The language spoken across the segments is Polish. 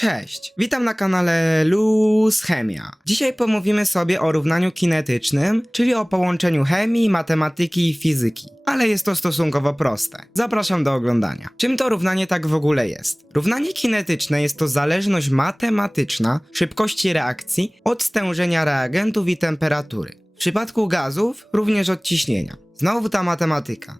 Cześć, witam na kanale Luz Chemia. Dzisiaj pomówimy sobie o równaniu kinetycznym, czyli o połączeniu chemii, matematyki i fizyki. Ale jest to stosunkowo proste. Zapraszam do oglądania. Czym to równanie tak w ogóle jest? Równanie kinetyczne jest to zależność matematyczna szybkości reakcji od stężenia reagentów i temperatury. W przypadku gazów również od ciśnienia. Znowu ta matematyka.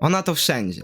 Ona to wszędzie.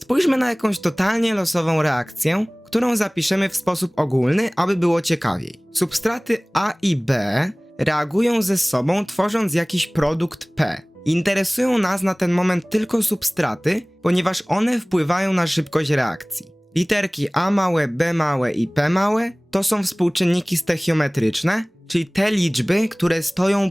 Spójrzmy na jakąś totalnie losową reakcję, którą zapiszemy w sposób ogólny, aby było ciekawiej. Substraty A i B reagują ze sobą, tworząc jakiś produkt P. Interesują nas na ten moment tylko substraty, ponieważ one wpływają na szybkość reakcji. Literki A małe, B małe i P małe to są współczynniki stechiometryczne, czyli te liczby, które stoją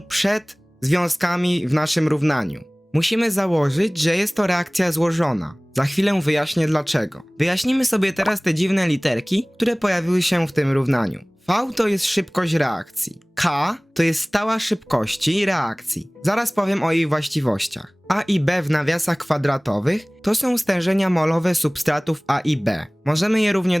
przed związkami w naszym równaniu. Musimy założyć, że jest to reakcja złożona. Za chwilę wyjaśnię dlaczego. Wyjaśnimy sobie teraz te dziwne literki, które pojawiły się w tym równaniu. V to jest szybkość reakcji. K to jest stała szybkości reakcji. Zaraz powiem o jej właściwościach. A i B w nawiasach kwadratowych to są stężenia molowe substratów A i B. Możemy je równie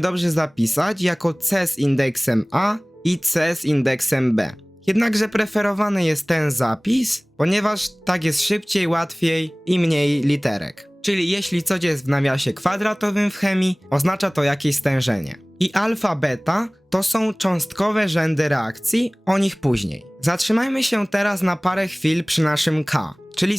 dobrze zapisać jako C z indeksem A i C z indeksem B. Jednakże preferowany jest ten zapis, ponieważ tak jest szybciej, łatwiej i mniej literek. Czyli jeśli coś jest w nawiasie kwadratowym w chemii, oznacza to jakieś stężenie. I alfa, beta to są cząstkowe rzędy reakcji, o nich później. Zatrzymajmy się teraz na parę chwil przy naszym K, czyli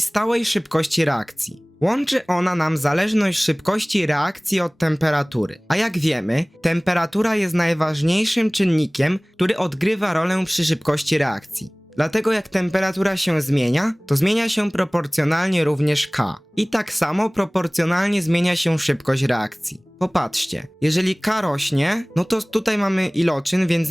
stałej szybkości reakcji. Łączy ona nam zależność szybkości reakcji od temperatury. A jak wiemy, temperatura jest najważniejszym czynnikiem, który odgrywa rolę przy szybkości reakcji. Dlatego jak temperatura się zmienia, to zmienia się proporcjonalnie również K. I tak samo proporcjonalnie zmienia się szybkość reakcji. Popatrzcie, jeżeli K rośnie, no to tutaj mamy iloczyn, więc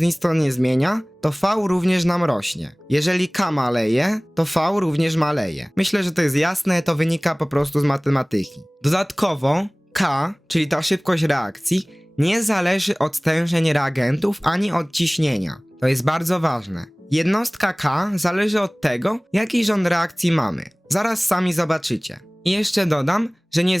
nic to nie zmienia, to V również nam rośnie. Jeżeli K maleje, to V również maleje. Myślę, że to jest jasne, to wynika po prostu z matematyki. Dodatkowo K, czyli ta szybkość reakcji, nie zależy od stężeń reagentów ani od ciśnienia. To jest bardzo ważne. Jednostka K zależy od tego, jaki rząd reakcji mamy. Zaraz sami zobaczycie. I jeszcze dodam, że nie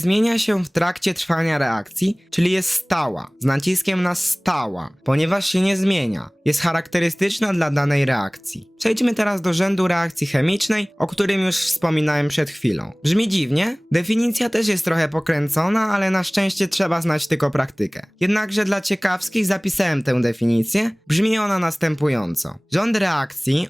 zmienia się w trakcie trwania reakcji, czyli jest stała, z naciskiem na stała, ponieważ się nie zmienia. Jest charakterystyczna dla danej reakcji. Przejdźmy teraz do rzędu reakcji chemicznej, o którym już wspominałem przed chwilą. Brzmi dziwnie? Definicja też jest trochę pokręcona, ale na szczęście trzeba znać tylko praktykę. Jednakże dla ciekawskich zapisałem tę definicję. Brzmi ona następująco. Rząd reakcji,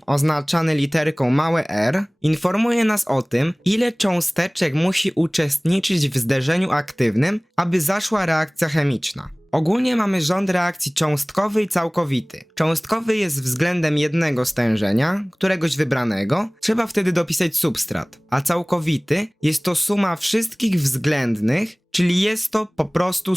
oznaczany literką małe r, informuje nas o tym, ile cząsteczek musi uczestniczyć w zderzeniu aktywnym, aby zaszła reakcja chemiczna. Ogólnie mamy rząd reakcji cząstkowy i całkowity. Cząstkowy jest względem jednego stężenia, któregoś wybranego, trzeba wtedy dopisać substrat, a całkowity jest to suma wszystkich względnych, czyli jest to po prostu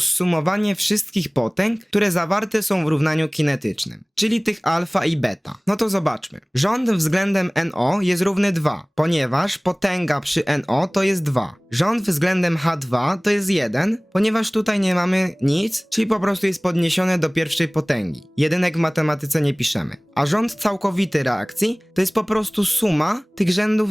zsumowanie wszystkich potęg, które zawarte są w równaniu kinetycznym, czyli tych alfa i beta. No to zobaczmy. Rząd względem NO jest równy 2, ponieważ potęga przy NO to jest 2. Rząd względem H2 to jest 1, ponieważ tutaj nie mamy nic, czyli po prostu jest podniesione do pierwszej potęgi. Jedynek w matematyce nie piszemy. A rząd całkowity reakcji to jest po prostu suma tych rzędów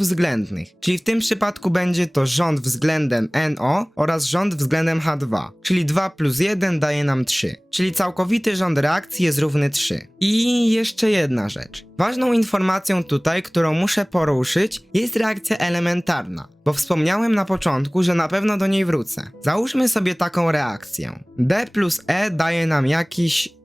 względnych, czyli w tym przypadku będzie to rząd względem NO oraz rząd względem H2, czyli 2 plus 1 daje nam 3, czyli całkowity rząd reakcji jest równy 3. I jeszcze jedna rzecz. Ważną informacją tutaj, którą muszę poruszyć, jest reakcja elementarna, bo wspomniałem na początku, że na pewno do niej wrócę. Załóżmy sobie taką reakcję. B plus E daje nam jakiś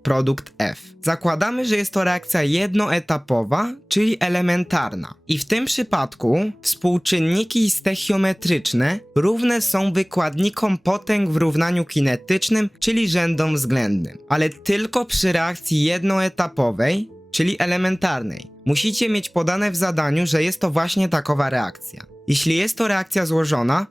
produkt F. Zakładamy, że jest to reakcja jednoetapowa, czyli elementarna. I w tym przypadku współczynniki stechiometryczne równe są wykładnikom potęg w równaniu kinetycznym, czyli rzędom względnym. Ale tylko przy reakcji jednoetapowej, czyli elementarnej. Musicie mieć podane w zadaniu, że jest to właśnie takowa reakcja. Jeśli jest to reakcja złożona,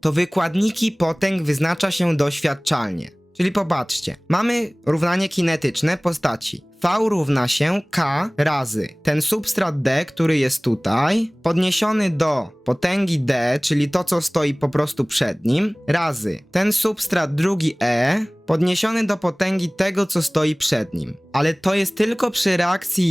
to wykładniki potęg wyznacza się doświadczalnie. Czyli popatrzcie, mamy równanie kinetyczne postaci. V równa się K razy ten substrat D, który jest tutaj, podniesiony do potęgi D, czyli to, co stoi po prostu przed nim, razy ten substrat drugi E, podniesiony do potęgi tego, co stoi przed nim. Ale to jest tylko przy reakcji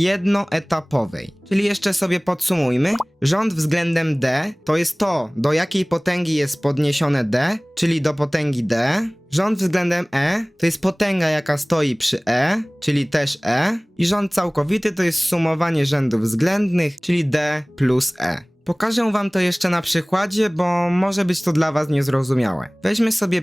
jednoetapowej. Czyli jeszcze sobie podsumujmy. Rząd względem D to jest to, do jakiej potęgi jest podniesione D, czyli do potęgi D, Rząd względem E to jest potęga, jaka stoi przy E, czyli też E. I rząd całkowity to jest sumowanie rzędów względnych, czyli D plus E. Pokażę wam to jeszcze na przykładzie, bo może być to dla was niezrozumiałe. Weźmy sobie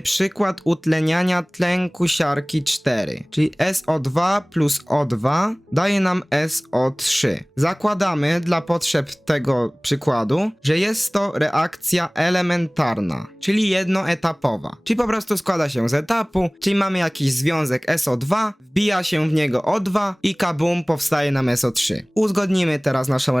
przykład utleniania tlenku siarki 4, czyli SO2 plus O2 daje nam SO3. Zakładamy dla potrzeb tego przykładu, że jest to reakcja elementarna, czyli jednoetapowa. Czyli po prostu składa się z etapu, czyli mamy jakiś związek SO2, wbija się w niego O2 i kabum powstaje nam SO3. Uzgodnimy teraz naszą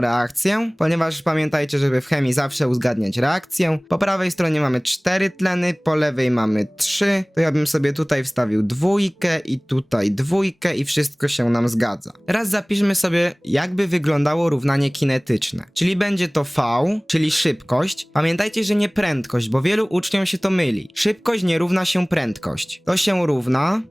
reakcję, ponieważ pamiętajcie, żeby w chemii zawsze uzgadniać reakcję. Po prawej stronie mamy 4 tleny, po lewej mamy 3. To ja bym sobie tutaj wstawił dwójkę i tutaj dwójkę i wszystko się nam zgadza. Teraz zapiszmy sobie, jakby wyglądało równanie kinetyczne. Czyli będzie to V, czyli szybkość. Pamiętajcie, że nie prędkość, bo wielu uczniom się to myli. Szybkość nie równa się prędkość. To się równa,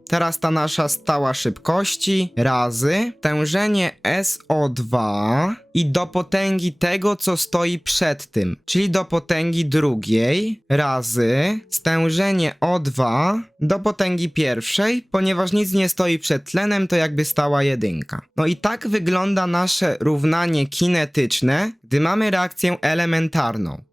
teraz ta nasza stała szybkości, razy tężenie SO2 i do potęgi tego, co stoi przed tym, czyli do potęgi drugiej, razy stężenie O2 do potęgi pierwszej, ponieważ nic nie stoi przed tlenem, to jakby stała jedynka. No i tak wygląda nasze równanie kinetyczne, gdy mamy reakcję elementarną.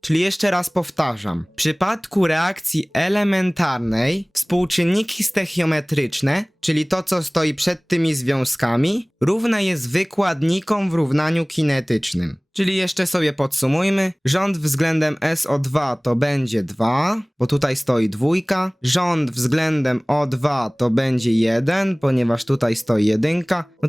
Czyli jeszcze raz powtarzam, w przypadku reakcji elementarnej współczynniki stechiometryczne, czyli to co stoi przed tymi związkami, równe jest wykładnikom w równaniu kinetycznym. Czyli jeszcze sobie podsumujmy. Rząd względem SO2 to będzie 2, bo tutaj stoi dwójka. Rząd względem O2 to będzie 1, ponieważ tutaj stoi jedynka. No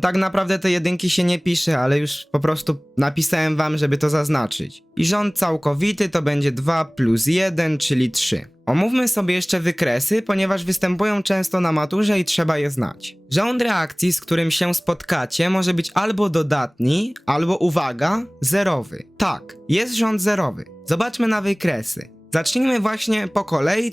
tak naprawdę te jedynki się nie pisze, ale już po prostu napisałem wam, żeby to zaznaczyć. I rząd całkowity to będzie 2 plus 1, czyli 3. Omówmy sobie jeszcze wykresy, ponieważ występują często na maturze i trzeba je znać. Rząd reakcji, z którym się spotkacie, może być albo dodatni, albo uwaga, zerowy. Tak, jest rząd zerowy. Zobaczmy na wykresy. Zacznijmy właśnie po kolei,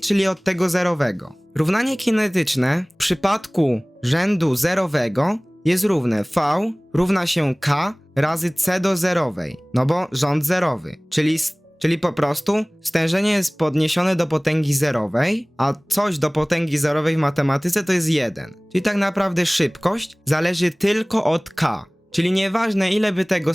czyli od tego zerowego. Równanie kinetyczne w przypadku rzędu zerowego jest równe V równa się K razy C do zerowej, no bo rząd zerowy, czyli Czyli po prostu stężenie jest podniesione do potęgi zerowej, a coś do potęgi zerowej w matematyce to jest 1. Czyli tak naprawdę szybkość zależy tylko od k. Czyli nieważne ile by tego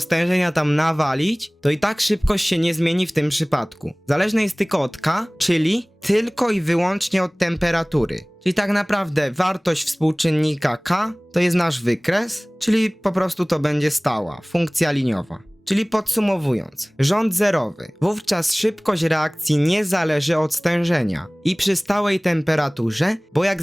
stężenia tam nawalić, to i tak szybkość się nie zmieni w tym przypadku. Zależne jest tylko od k, czyli tylko i wyłącznie od temperatury. Czyli tak naprawdę wartość współczynnika k to jest nasz wykres, czyli po prostu to będzie stała, funkcja liniowa. Czyli podsumowując, rząd zerowy. Wówczas szybkość reakcji nie zależy od stężenia i przy stałej temperaturze, bo jak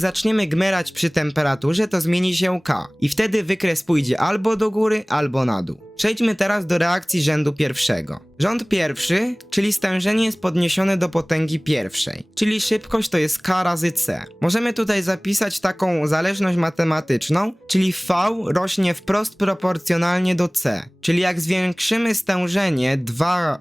zaczniemy gmerać przy temperaturze, to zmieni się K i wtedy wykres pójdzie albo do góry, albo na dół. Przejdźmy teraz do reakcji rzędu pierwszego. Rząd pierwszy, czyli stężenie jest podniesione do potęgi pierwszej, czyli szybkość to jest k razy c. Możemy tutaj zapisać taką zależność matematyczną, czyli v rośnie wprost proporcjonalnie do c. Czyli jak zwiększymy stężenie dwa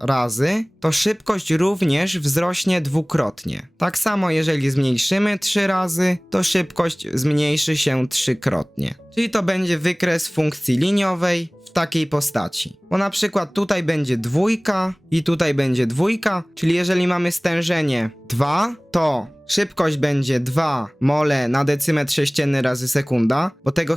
razy, to szybkość również wzrośnie dwukrotnie. Tak samo jeżeli zmniejszymy trzy razy, to szybkość zmniejszy się trzykrotnie. Czyli to będzie wykres funkcji liniowej w takiej postaci. Bo na przykład tutaj będzie dwójka i tutaj będzie dwójka, czyli jeżeli mamy stężenie 2, to szybkość będzie 2 mole na decymetr sześcienny razy sekunda, bo tego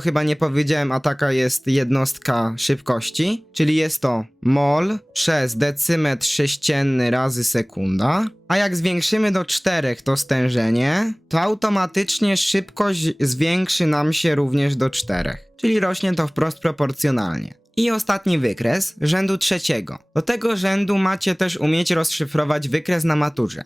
chyba nie powiedziałem, a taka jest jednostka szybkości, czyli jest to mol przez decymetr sześcienny razy sekunda. A jak zwiększymy do 4 to stężenie, to automatycznie szybkość zwiększy nam się również do 4, czyli rośnie to wprost proporcjonalnie. I ostatni wykres, rzędu trzeciego. Do tego rzędu macie też umieć rozszyfrować wykres na maturze,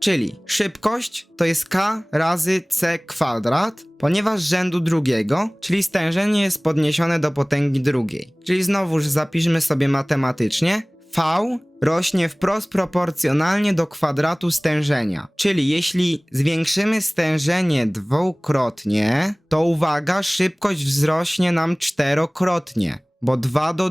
czyli szybkość to jest k razy c kwadrat, ponieważ rzędu drugiego, czyli stężenie jest podniesione do potęgi drugiej. Czyli znowuż zapiszmy sobie matematycznie, v rośnie wprost proporcjonalnie do kwadratu stężenia. Czyli jeśli zwiększymy stężenie dwukrotnie, to uwaga, szybkość wzrośnie nam czterokrotnie bo 2 do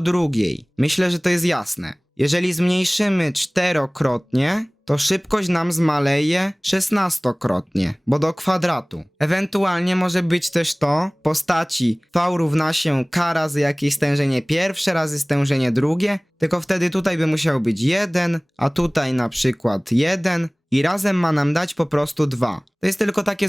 drugiej. Myślę, że to jest jasne. Jeżeli zmniejszymy czterokrotnie, to szybkość nam zmaleje szesnastokrotnie, bo do kwadratu. Ewentualnie może być też to w postaci v równa się k razy jakieś stężenie pierwsze razy stężenie drugie, tylko wtedy tutaj by musiał być 1, a tutaj na przykład 1 i razem ma nam dać po prostu 2. To jest tylko takie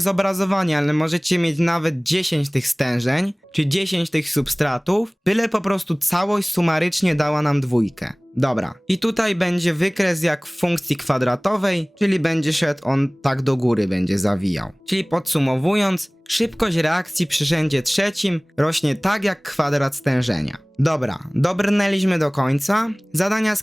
zobrazowanie, ale możecie mieć nawet 10 tych stężeń, czy 10 tych substratów, byle po prostu całość sumarycznie dała nam dwójkę. Dobra, i tutaj będzie wykres jak w funkcji kwadratowej, czyli będzie szedł on tak do góry, będzie zawijał. Czyli podsumowując, szybkość reakcji przy rzędzie trzecim rośnie tak jak kwadrat stężenia. Dobra, dobrnęliśmy do końca. Zadania z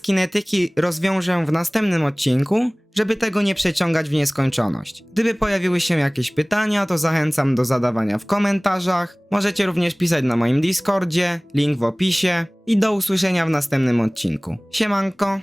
kinetyki rozwiążę w następnym odcinku, żeby tego nie przeciągać w nieskończoność. Gdyby pojawiły się jakieś pytania, to zachęcam do zadawania w komentarzach. Możecie również pisać na moim Discordzie, link w opisie. I do usłyszenia w następnym odcinku. Siemanko!